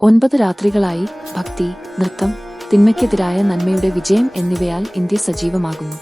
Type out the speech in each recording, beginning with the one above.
ഒൻപത് രാത്രികളായി ഭക്തി നൃത്തം തിന്മയ്ക്കെതിരായ നന്മയുടെ വിജയം എന്നിവയാൽ ഇന്ത്യ സജീവമാകുന്നു.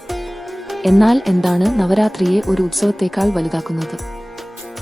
എന്നാൽ എന്താണ് നവരാത്രിയെ ഒരു ഉത്സവത്തേക്കാൾ വലുതാക്കുന്നത്?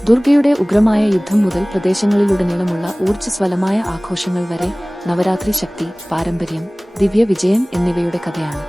ദുർഗയുടെ ഉഗ്രമായ യുദ്ധം മുതൽ പ്രദേശങ്ങളിലുടനീളമുള്ള ഊർജസ്വലമായ ആഘോഷങ്ങൾ വരെ നവരാത്രി ശക്തി പാരമ്പര്യം ദിവ്യ വിജയം എന്നിവയുടെ കഥയാണ്.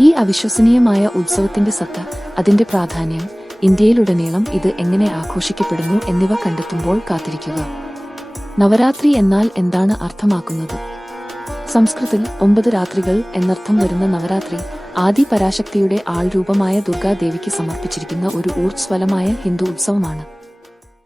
ഈ അവിശ്വസനീയമായ ഉത്സവത്തിന്റെ സത്ത അതിന്റെ പ്രാധാന്യം ഇന്ത്യയിലുടനീളം ഇത് എങ്ങനെ ആഘോഷിക്കപ്പെടുന്നു എന്നിവ കണ്ടെത്തുമ്പോൾ കാത്തിരിക്കുക. നവരാത്രി എന്നാൽ എന്താണ് അർത്ഥമാക്കുന്നത്? സംസ്കൃതത്തിൽ ഒമ്പത് രാത്രികൾ എന്നർത്ഥം വരുന്ന നവരാത്രി ആദി പരാശക്തിയുടെ ആൾരൂപമായ ദുർഗാദേവിക്ക് സമർപ്പിച്ചിരിക്കുന്ന ഒരു ഊർജ്വലമായ ഹിന്ദു ഉത്സവമാണ്.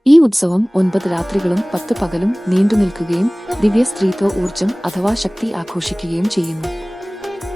ഈ ഉത്സവം ഒൻപത് രാത്രികളും പത്ത് പകലും നീണ്ടു നിൽക്കുകയും ദിവ്യ സ്ത്രീത്വ ഊർജം അഥവാ ശക്തി ആഘോഷിക്കുകയും ചെയ്യുന്നു.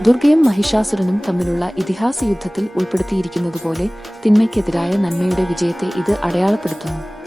ദുർഗയും മഹിഷാസുരനും തമ്മിലുള്ള ഇതിഹാസ യുദ്ധത്തിൽ ഉൾപ്പെടുത്തിയിരിക്കുന്നതുപോലെ തിന്മയ്ക്കെതിരായ നന്മയുടെ വിജയത്തെ ഇത് അടയാളപ്പെടുത്തുന്നു.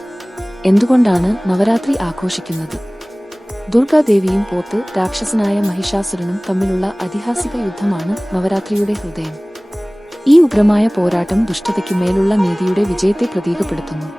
എന്തുകൊണ്ടാണ് നവരാത്രി ആഘോഷിക്കുന്നത്? ദുർഗാദേവിയും പോത്ത് രാക്ഷസനായ മഹിഷാസുരനും തമ്മിലുള്ള ഐതിഹാസിക യുദ്ധമാണ് നവരാത്രിയുടെ ഹൃദയം. ഈ ഉഗ്രമായ പോരാട്ടം ദുഷ്ടതയ്ക്ക് മേലുള്ള നീതിയുടെ വിജയത്തെ പ്രതീകപ്പെടുത്തുന്നു.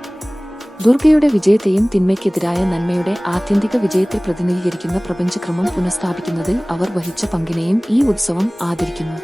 ദുർഗയുടെ വിജയത്തെയും തിന്മയ്ക്കെതിരായ നന്മയുടെ ആത്യന്തിക വിജയത്തെ പ്രതിനിധീകരിക്കുന്ന പ്രപഞ്ചക്രമം പുനഃസ്ഥാപിക്കുന്നതിൽ അവർ വഹിച്ച പങ്കിനെയും ഈ ഉത്സവം ആദരിക്കുന്നു.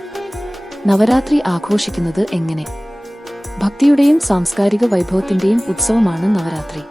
നവരാത്രി ആഘോഷിക്കുന്നത് എങ്ങനെ? ഭക്തിയുടെയും സാംസ്കാരിക വൈഭവത്തിന്റെയും ഉത്സവമാണ് നവരാത്രി.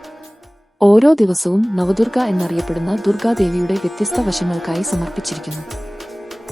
ഓരോ ദിവസവും നവദുർഗ എന്നറിയപ്പെടുന്ന ദുർഗാദേവിയുടെ വ്യത്യസ്ത വശങ്ങൾക്കായി സമർപ്പിച്ചിരിക്കുന്നു.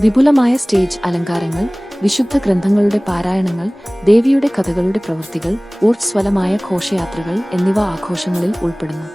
വിപുലമായ സ്റ്റേജ് അലങ്കാരങ്ങൾ വിശുദ്ധ ഗ്രന്ഥങ്ങളുടെ പാരായണങ്ങൾ ദേവിയുടെ കഥകളുടെ പ്രവൃത്തികൾ ഊർജ്സ്വലമായ ഘോഷയാത്രകൾ എന്നിവ ആഘോഷങ്ങളിൽ ഉൾപ്പെടുന്നു.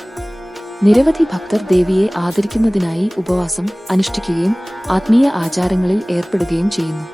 നിരവധി ഭക്തർ ദേവിയെ ആദരിക്കുന്നതിനായി ഉപവാസം അനുഷ്ഠിക്കുകയും ആത്മീയ ആചാരങ്ങളിൽ ഏർപ്പെടുകയും ചെയ്യുന്നു.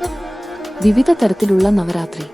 വിവിധ തരത്തിലുള്ള നവരാത്രി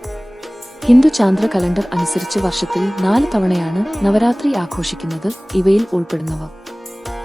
ഹിന്ദു ചാന്ദ്ര കലണ്ടർ അനുസരിച്ച് വർഷത്തിൽ നാല് തവണയാണ് നവരാത്രി ആഘോഷിക്കുന്നത് ഇവയിൽ ഉൾപ്പെടുന്നവ.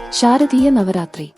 ശാരദീയ നവരാത്രി.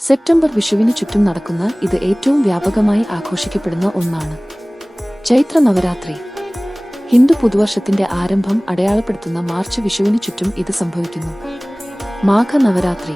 സെപ്റ്റംബർ വിഷുവിന് ചുറ്റും നടക്കുന്ന ഇത് ഏറ്റവും വ്യാപകമായി ആഘോഷിക്കപ്പെടുന്ന ഒന്നാണ്. ചൈത്ര നവരാത്രി. ഹിന്ദു പുതുവർഷത്തിന്റെ ആരംഭം അടയാളപ്പെടുത്തുന്ന മാർച്ച് വിഷുവിന് ചുറ്റും ഇത് സംഭവിക്കുന്നു. മാഘ നവരാത്രി.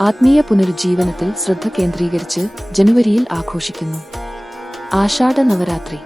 ആത്മീയ പുനരുജ്ജീവനത്തിൽ ശ്രദ്ധ കേന്ദ്രീകരിച്ച് ജനുവരിയിൽ ആഘോഷിക്കുന്നു. ആഷാഢ നവരാത്രി.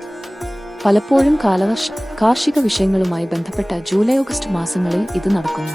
പലപ്പോഴും കാലവർഷ കാർഷിക വിഷയങ്ങളുമായി ബന്ധപ്പെട്ട ജൂലൈ ഓഗസ്റ്റ് മാസങ്ങളിൽ ഇത് നടക്കുന്നു.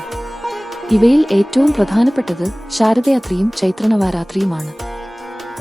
ഇവയിൽ ഏറ്റവും പ്രധാനപ്പെട്ടത് ശാരദയാത്രിയും ചൈത്രനവാരാത്രിയുമാണ്.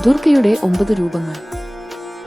ദുർഗയുടെ ഒമ്പത് രൂപങ്ങൾ.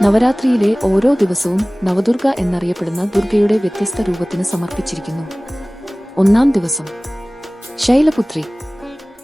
നവരാത്രിയിലെ ഓരോ ദിവസവും നവദുർഗ എന്നറിയപ്പെടുന്ന ദുർഗയുടെ വ്യത്യസ്ത രൂപത്തിന് സമർപ്പിച്ചിരിക്കുന്നു. ഒന്നാം ദിവസം. ശൈലപുത്രി.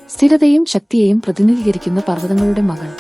സ്ഥിരതയും ശക്തിയെയും പ്രതിനിധീകരിക്കുന്ന പർവതങ്ങളുടെ മകൾ.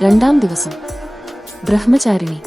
രണ്ടാം ദിവസം. ബ്രഹ്മചാരിണി.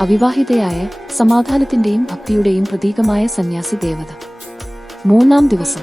അവിവാഹിതയായ സമാധാനത്തിന്റെയും ഭക്തിയുടെയും പ്രതീകമായ സന്യാസി ദേവത. മൂന്നാം ദിവസം.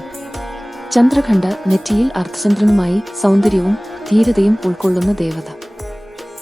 ചന്ദ്രഖണ്ഡ നെറ്റിയിൽ അർദ്ധചന്ദ്രനുമായി സൗന്ദര്യവും ധീരതയും ഉൾക്കൊള്ളുന്ന ദേവത.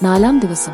നാലാം ദിവസം.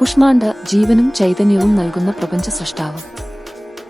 കുഷ്മാണ്ഡ ജീവനും ചൈതന്യവും നൽകുന്ന പ്രപഞ്ച സൃഷ്ടാവ്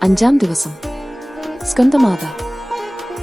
അഞ്ചാം ദിവസം. സ്കന്ദമാത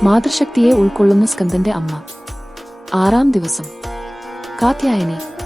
മാതൃശക്തിയെ ഉൾക്കൊള്ളുന്ന സ്കന്ദന്റെ അമ്മ. ആറാം ദിവസം. കാത്യായനി.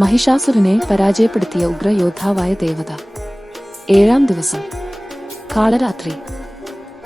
മഹിഷാസുരനെ പരാജയപ്പെടുത്തിയ ഉഗ്രയോദ്ധാവായ ദേവത. ഏഴാം ദിവസം. കാളരാത്രി.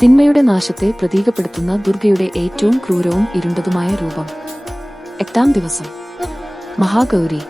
തിന്മയുടെ നാശത്തെ പ്രതീകപ്പെടുത്തുന്ന ദുർഗയുടെ ഏറ്റവും ക്രൂരവും ഇരുണ്ടതുമായ രൂപം. എട്ടാം ദിവസം. മഹാഗൗരി.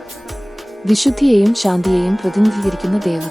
വിശുദ്ധിയെയും ശാന്തിയെയും പ്രതിനിധീകരിക്കുന്ന ദേവത.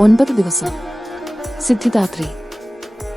ഒൻപത് ദിവസം. സിദ്ധിദാത്രി.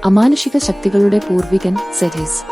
അമാനുഷിക ശക്തികളുടെ പൂർവികൻ സെരീസ്.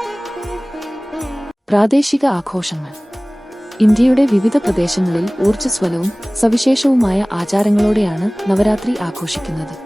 പ്രാദേശിക ആഘോഷങ്ങൾ. ഇന്ത്യയുടെ വിവിധ പ്രദേശങ്ങളിൽ ഊർജസ്വലവും സവിശേഷവുമായ ആചാരങ്ങളോടെയാണ് നവരാത്രി ആഘോഷിക്കുന്നത്.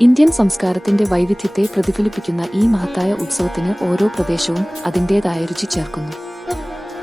ഇന്ത്യൻ സംസ്കാരത്തിന്റെ വൈവിധ്യത്തെ പ്രതിഫലിപ്പിക്കുന്ന ഈ മഹത്തായ ഉത്സവത്തിന് ഓരോ പ്രദേശവും അതിന്റെതായ രുചി ചേർക്കുന്നു.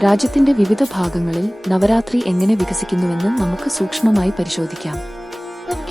രാജ്യത്തിന്റെ വിവിധ ഭാഗങ്ങളിൽ നവരാത്രി എങ്ങനെ വികസിക്കുന്നുവെന്ന് നമുക്ക് സൂക്ഷ്മമായി പരിശോധിക്കാം.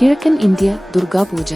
കിഴക്കൻ ഇന്ത്യ ദുർഗാപൂജ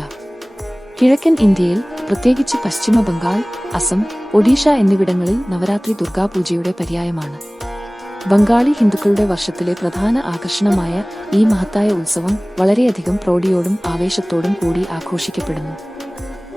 കിഴക്കൻ ഇന്ത്യയിൽ പ്രത്യേകിച്ച് പശ്ചിമ ബംഗാൾ അസം ഒഡീഷ എന്നിവിടങ്ങളിൽ നവരാത്രി ദുർഗാപൂജയുടെ പര്യായമാണ്. ബംഗാളി ഹിന്ദുക്കളുടെ വർഷത്തിലെ പ്രധാന ആകർഷണമായ ഈ മഹത്തായ ഉത്സവം വളരെയധികം പ്രൗഢിയോടും ആവേശത്തോടും കൂടി ആഘോഷിക്കപ്പെടുന്നു.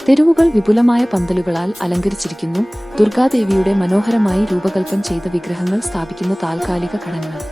തെരുവുകൾ വിപുലമായ പന്തലുകളാൽ അലങ്കരിച്ചിരിക്കുന്നു. ദുർഗാദേവിയുടെ മനോഹരമായി രൂപകൽപ്പന ചെയ്ത വിഗ്രഹങ്ങൾ സ്ഥാപിക്കുന്ന താൽക്കാലിക ഘടനകൾ.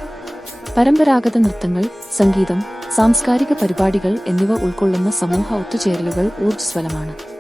പരമ്പരാഗത നൃത്തങ്ങൾ സംഗീതം സാംസ്കാരിക പരിപാടികൾ എന്നിവ ഉൾക്കൊള്ളുന്ന സമൂഹ ഒത്തുചേരലുകൾ ഊർജസ്വലമാണ്.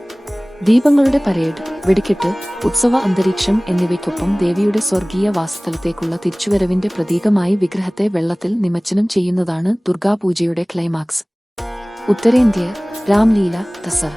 ദീപങ്ങളുടെ പരേഡ് വെടിക്കെട്ട് ഉത്സവ അന്തരീക്ഷം എന്നിവയ്ക്കൊപ്പം ദേവിയുടെ സ്വർഗീയ വാസസ്ഥലത്തേക്കുള്ള തിരിച്ചുവരവിന്റെ പ്രതീകമായി വിഗ്രഹത്തെ വെള്ളത്തിൽ നിമജ്ജനം ചെയ്യുന്നതാണ് ദുർഗാപൂജയുടെ ക്ലൈമാക്സ്. ഉത്തരേന്ത്യ രാംലീല ദസറ.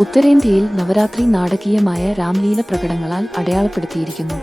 ഉത്തരേന്ത്യയിൽ നവരാത്രി നാടകീയമായ രാംലീല പ്രകടനങ്ങളാൽ അടയാളപ്പെടുത്തിയിരിക്കുന്നു.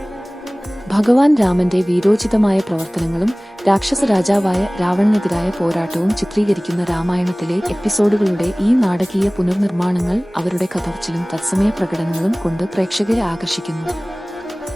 ഭഗവാൻ രാമന്റെ വീരോചിതമായ പ്രവർത്തനങ്ങളും രാക്ഷസ രാജാവായ രാവണനെതിരായ പോരാട്ടവും ചിത്രീകരിക്കുന്ന രാമായണത്തിലെ എപ്പിസോഡുകളുടെ ഈ നാടകീയ പുനർനിർമ്മാണങ്ങൾ അവരുടെ കഥർച്ചിലും തത്സമയ പ്രകടനങ്ങളും കൊണ്ട് പ്രേക്ഷകരെ ആകർഷിക്കുന്നു.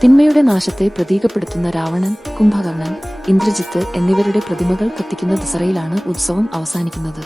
തിന്മയുടെ നാശത്തെ പ്രതീകപ്പെടുത്തുന്ന രാവണൻ കുംഭകർണൻ ഇന്ദ്രജിത്ത് എന്നിവരുടെ പ്രതിമകൾ കത്തിക്കുന്ന ദസറയിലാണ് ഉത്സവം അവസാനിക്കുന്നത്.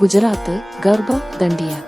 ഗുജറാത്ത് ഗർഭ ദണ്ഡിയ.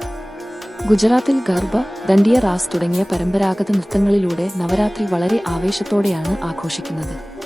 ഗുജറാത്തിൽ ഗർഭ ദണ്ഡിയ റാസ് തുടങ്ങിയ പരമ്പരാഗത നൃത്തങ്ങളിലൂടെ നവരാത്രി വളരെ ആവേശത്തോടെയാണ് ആഘോഷിക്കുന്നത്.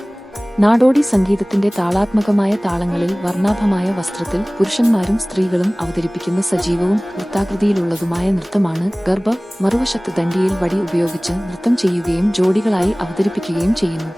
നാടോടി സംഗീതത്തിന്റെ താളാത്മകമായ താളങ്ങളിൽ വർണാഭമായ വസ്ത്രത്തിൽ പുരുഷന്മാരും സ്ത്രീകളും അവതരിപ്പിക്കുന്ന സജീവവും വൃത്താകൃതിയിലുള്ളതുമായ നൃത്തമാണ് ഗർഭ മറുവശത്ത് ദണ്ഡിയിൽ വടി ഉപയോഗിച്ച് നൃത്തം ചെയ്യുകയും ജോഡികളായി അവതരിപ്പിക്കുകയും ചെയ്യുന്നു.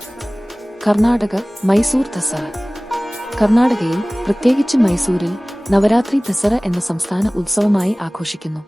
കർണാടക മൈസൂർ ദസറ. കർണാടകയിൽ പ്രത്യേകിച്ച് മൈസൂരിൽ നവരാത്രി ദസറ എന്ന സംസ്ഥാന ഉത്സവമായി ആഘോഷിക്കുന്നു.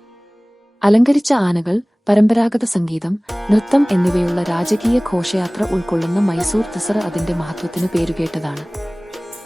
അലങ്കരിച്ച ആനകൾ പരമ്പരാഗത സംഗീതം നൃത്തം എന്നിവയുള്ള രാജകീയ ഘോഷയാത്ര ഉൾക്കൊള്ളുന്ന മൈസൂർ ദസറ അതിന്റെ മഹത്വത്തിന് പേരുകേട്ടതാണ്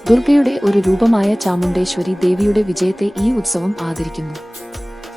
ദുർഗയുടെ ഒരു രൂപമായ ചാമുണ്ടേശ്വരി ദേവിയുടെ വിജയത്തെ ഈ ഉത്സവം ആദരിക്കുന്നു.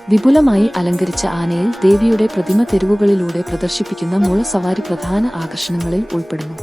വിപുലമായി അലങ്കരിച്ച ആനയിൽ ദേവിയുടെ പ്രതിമ തെരുവുകളിലൂടെ പ്രദർശിപ്പിക്കുന്ന മുളസവാരി പ്രധാന ആകർഷണങ്ങളിൽ ഉൾപ്പെടുന്നു.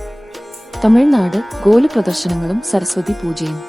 തമിഴ്നാട് ഗോലു പ്രദർശനങ്ങളും സരസ്വതി പൂജയും.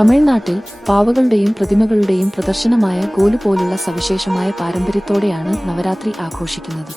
തമിഴ്നാട്ടിൽ പാവകളുടെയും പ്രതിമകളുടെയും പ്രദർശനമായ ഗോലു പോലുള്ള സവിശേഷമായ പാരമ്പര്യത്തോടെയാണ് നവരാത്രി ആഘോഷിക്കുന്നത്.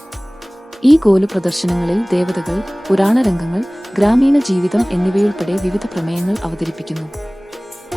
ഈ ഗോലു പ്രദർശനങ്ങളിൽ ദേവതകൾ പുരാണരംഗങ്ങൾ ഗ്രാമീണ ജീവിതം എന്നിവയുൾപ്പെടെ വിവിധ പ്രമേയങ്ങൾ അവതരിപ്പിക്കുന്നു.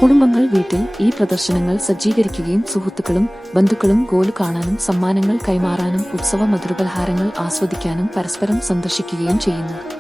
കുടുംബങ്ങൾ വീട്ടിൽ ഈ പ്രദർശനങ്ങൾ സജ്ജീകരിക്കുകയും സുഹൃത്തുക്കളും ബന്ധുക്കളും ഗോലു കാണാനും സമ്മാനങ്ങൾ കൈമാറാനും ഉത്സവ മധുരപലഹാരങ്ങൾ ആസ്വദിക്കാനും പരസ്പരം സന്ദർശിക്കുകയും ചെയ്യുന്നു.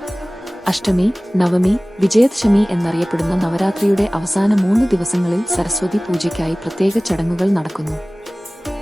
അഷ്ടമി നവമി വിജയദശമി എന്നറിയപ്പെടുന്ന നവരാത്രിയുടെ അവസാന മൂന്ന് ദിവസങ്ങളിൽ സരസ്വതി പൂജയ്ക്കായി പ്രത്യേക ചടങ്ങുകൾ നടക്കുന്നു.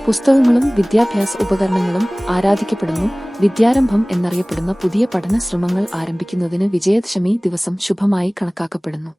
പുസ്തകങ്ങളും വിദ്യാഭ്യാസ ഉപകരണങ്ങളും ആരാധിക്കപ്പെടുന്നു. വിദ്യാരംഭം എന്നറിയപ്പെടുന്ന പുതിയ പഠന ശ്രമങ്ങൾ ആരംഭിക്കുന്നതിന് വിജയദശമി ദിവസം ശുഭമായി കണക്കാക്കപ്പെടുന്നു.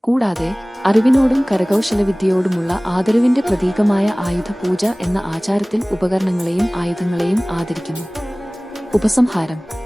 കൂടാതെ അറിവിനോടും കരകൗശലവിദ്യയോടുമുള്ള ആദരവിന്റെ പ്രതീകമായ ആയുധ പൂജ എന്ന ആചാരത്തിൽ ഉപകരണങ്ങളെയും ആയുധങ്ങളെയും ആദരിക്കുന്നു. ഉപസംഹാരം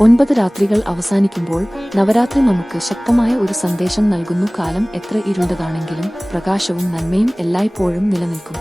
ഒൻപത് രാത്രികൾ അവസാനിക്കുമ്പോൾ നവരാത്രി നമുക്ക് ശക്തമായ ഒരു സന്ദേശം നൽകുന്നു. കാലം എത്ര ഇരുണ്ടതാണെങ്കിലും പ്രകാശവും നന്മയും എല്ലായ്പ്പോഴും നിലനിൽക്കും.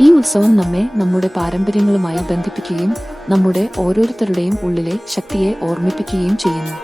ഈ ഉത്സവം നമ്മെ നമ്മുടെ പാരമ്പര്യങ്ങളുമായി ബന്ധിപ്പിക്കുകയും നമ്മുടെ ഓരോരുത്തരുടെയും ഉള്ളിലെ ശക്തിയെ ഓർമ്മിപ്പിക്കുകയും ചെയ്യുന്നു.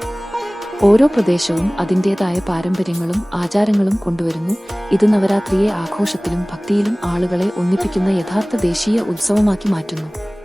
ഓരോ പ്രദേശവും അതിന്റെതായ പാരമ്പര്യങ്ങളും ആചാരങ്ങളും കൊണ്ടുവരുന്നു. ഇത് നവരാത്രിയെ ആഘോഷത്തിലും ഭക്തിയിലും ആളുകളെ ഒന്നിപ്പിക്കുന്ന യഥാർത്ഥ ദേശീയ ഉത്സവമാക്കി മാറ്റുന്നു.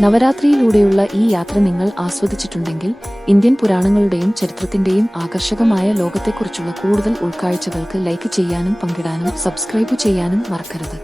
നവരാത്രിയിലൂടെയുള്ള ഈ യാത്ര നിങ്ങൾ ആസ്വദിച്ചിട്ടുണ്ടെങ്കിൽ ഇന്ത്യൻ പുരാണങ്ങളുടെയും ചരിത്രത്തിന്റെയും ആകർഷകമായ ലോകത്തെക്കുറിച്ചുള്ള കൂടുതൽ ഉൾക്കാഴ്ചകൾക്ക് ലൈക്ക് ചെയ്യാനും പങ്കിടാനും സബ്സ്ക്രൈബ് ചെയ്യാനും മറക്കരുത്.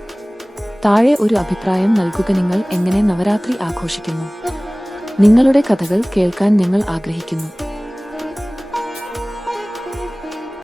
താഴെ ഒരു അഭിപ്രായം നൽകുക നിങ്ങൾ എങ്ങനെ നവരാത്രി ആഘോഷിക്കുന്നു. നിങ്ങളുടെ കഥകൾ കേൾക്കാൻ ഞങ്ങൾ ആഗ്രഹിക്കുന്നു.